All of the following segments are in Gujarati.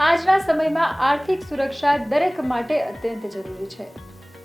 આજના સમયમાં આર્થિક સુરક્ષા દરેક માટે અત્યંત જરૂરી છે.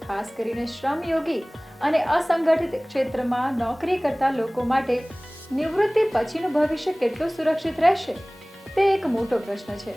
ખાસ કરીને શ્રમયોગી અને અસંગઠિત ક્ષેત્રમાં નોકરી કરતા લોકો માટે નિવૃત્તિ પછીનું ભવિષ્ય કેટલું સુરક્ષિત રહેશે? તે એક મોટો પ્રશ્ન છે.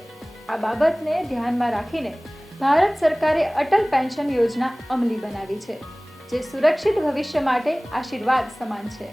આ બાબતને ધ્યાનમાં રાખીને ભારત સરકારે અટલ પેન્શન યોજના અમલી બનાવી છે, જે સુરક્ષિત ભવિષ્ય માટે આશીર્વાદ સમાન છે.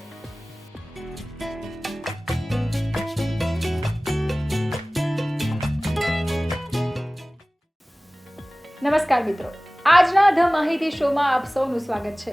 નમસ્કાર મિત્રો. આજના ધ માહિતી શોમાં આપ સૌનું સ્વાગત છે.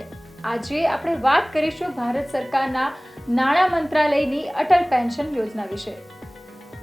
આજે આપણે વાત કરીશું ભારત સરકારના નાણાં મંત્રાલયની અટલ પેન્શન યોજના વિશે,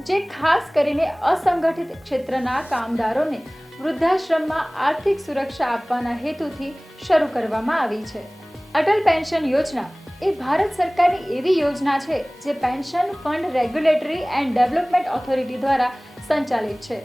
જે ખાસ કરીને અસંગઠિત ક્ષેત્રના કામદારોને વૃદ્ધાશ્રમમાં આર્થિક સુરક્ષા આપવાના હેતુથી શરૂ કરવામાં આવી છે. અટલ પેન્શન યોજના એ ભારત સરકારની એવી યોજના છે, જે pension fund regulatory and development authority દ્વારા સંચાલિત છે,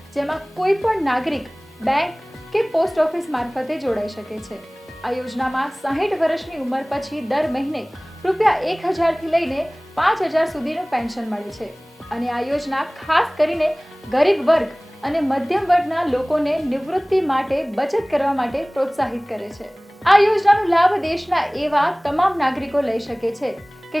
જેમાં કોઈ પણ નાગરિક બેંક કે પોસ્ટ ઓફિસ મારફતે જોડાઈ શકે છે. આ યોજનામાં સાહીઠ વર્ષની ઉંમર પછી દર મહિને રૂપિયા એક હજારથી લઈને પાંચ હજાર સુધીનું પેન્શન મળે છે. અને આ યોજના ખાસ કરીને ગરીબ વર્ગ અને મધ્યમ વર્ગના લોકોને નિવૃત્તિ માટે બચત કરવા માટે પ્રોત્સાહિત કરે છે. આ યોજનાનો લાભ દેશના એવા તમામ નાગરિકો લઈ શકે છે કે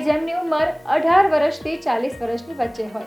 જેમની ઉંમર અઢાર વર્ષથી ચાલીસ વર્ષની વચ્ચે હોય.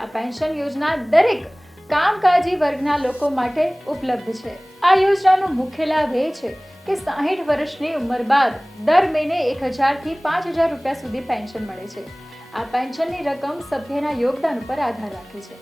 આ પેન્શન યોજના દરેક કામકાજી વર્ગના લોકો માટે ઉપલબ્ધ છે. આ યોજનાનો મુખ્ય લાભ એ છે કે સાહીઠ વર્ષની ઉંમર બાદ દર મહિને એક હજારથી પાંચ હજાર રૂપિયા સુધી પેન્શન મળે છે. આ પેન્શનની રકમ સભ્યના યોગદાન ઉપર આધાર રાખે છે.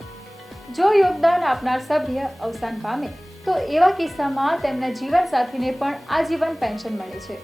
જો યોગદાન આપનાર સભ્ય અવસાન પામે, તો એવા કિસ્સામાં તેમના જીવનસાથીને પણ આજીવન પેન્શન મળે છે.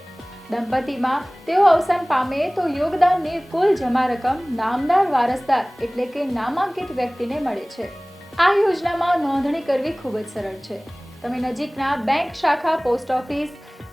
દંપતીમાં તેઓ અવસાન પામે તો યોગદાનની કુલ જમા રકમ નામદાર વારસદાર એટલે કે નામાંકિત વ્યક્તિને મળે છે. આ યોજનામાં નોંધણી કરવી ખૂબ જ સરળ છે. તમે નજીકના બેંક શાખા, પોસ્ટ ઓફિસ,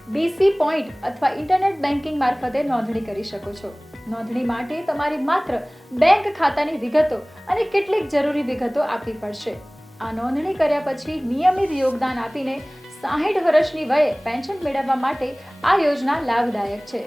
બીસી પોઈન્ટ અથવા ઇન્ટરનેટ બેન્કિંગ મારફતે નોંધણી કરી શકો છો. નોંધણી માટે તમારી માત્ર બેંક ખાતાની વિગતો અને કેટલીક જરૂરી વિગતો આપવી પડશે. આ નોંધણી કર્યા પછી નિયમિત યોગદાન આપીને સાહીઠ વર્ષની વયે પેન્શન મેળવવા માટે આ યોજના લાભદાયક છે.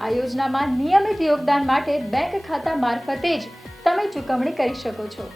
આ યોજનામાં નિયમિત યોગદાન માટે બેંક ખાતા મારફતે જ તમે ચૂકવણી કરી શકો છો.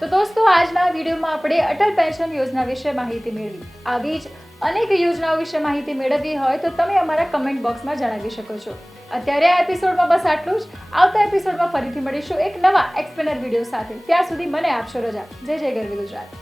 તો દોસ્તો, આજના વિડીયોમાં આપણે અટલ પેન્શન યોજના વિશે માહિતી મેળવી. આવી જ અનેક યોજનાઓ વિશે માહિતી મેળવવી હોય તો તમે અમારા કમેન્ટ બોક્સમાં જણાવી શકો છો. અત્યારે આ એપિસોડમાં બસ આટલું જ. આવતા એપિસોડમાં ફરીથી મળીશું એક નવા એક્સપ્લેનર વીડિયો સાથે. ત્યાં સુધી મને આપશો રજા. જય જય ગરવી ગુજરાત.